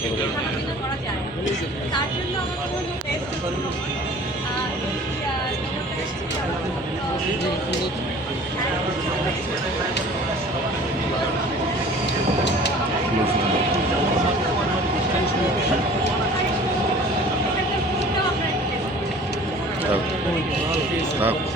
করুন।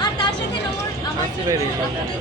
আর তার সাথে নম্বর আমার জন্য আপনাদের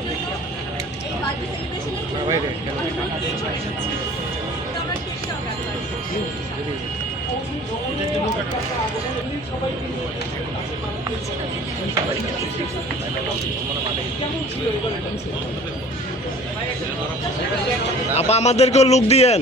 আপা আমাদেরকেও লুক দিয়েন।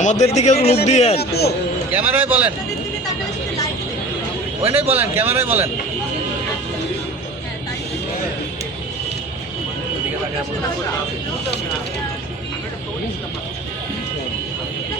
আমাদের দিকে লুক দিয়েন। ক্যামেরায় বলেন। ওইটাই বলেন ক্যামেরায় বলেন।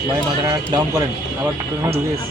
ভাই মাথাটা ডাউন করেন আবার ট্রেনে ঢুকে গেছে।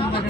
আমার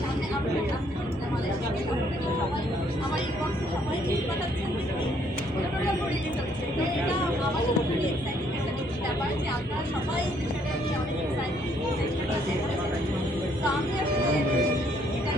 সামনে আমি আমাদের আমার সবাই পাঠাচ্ছেন আমার ব্যাপার যে আপনারা সবাই এই বিষয়টা নিয়ে অনেক এক্সাইটেড তো আমি আসলে এটা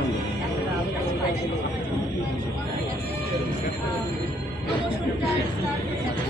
প্রমোশনটা স্টার্ট হয়ে যাবে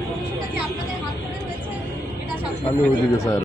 প্রমোশনটা যে আপনাদের হাত ধরে হয়েছে? এটা সবসময় স্যার।